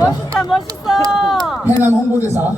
멋있다 멋있어. 해남 홍보대사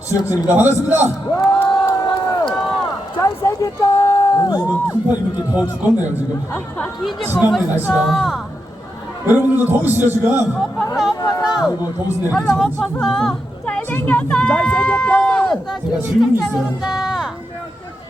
수혁진입니다. 반갑습니다. 잘생겼다. 오늘 이거 긴팔 입을게 더워 죽겠네요 지금. 기인이 지난해 보고 날씨가. 여러분들도 더우시죠 지금? 엎어서 엎어서. 아이고 더우신 얘기 얼른 엎어서. 잘생겼다. 잘생겼다. 제가 질문이 있어요.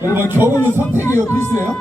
여러분 결혼은 선택이에요 필수예요?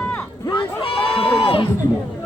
선택이고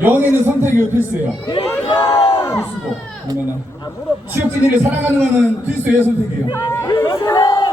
연애는 선택이에요 필수예요? 필수고 그러면은 취업진이를 사랑하는 거는 필수예요 선택이에요?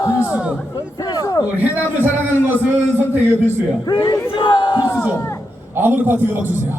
필수고 또 해남을 사랑하는 것은 선택이에요 필수예요? 필수죠 아모르 파티 음악 주세요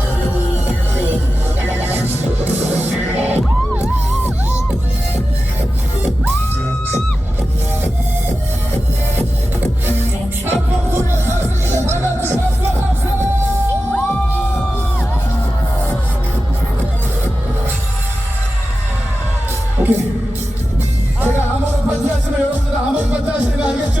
제가 아모르 파티 하시면 여러분들 파티 하시는 거 알겠죠?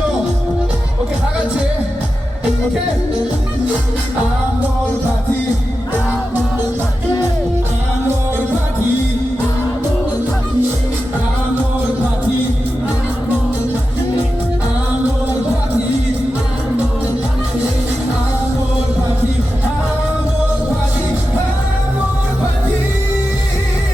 오케이 다 같이. 오케이? 아모르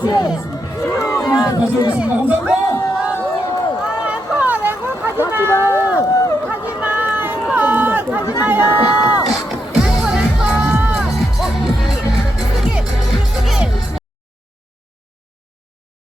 감사합니다.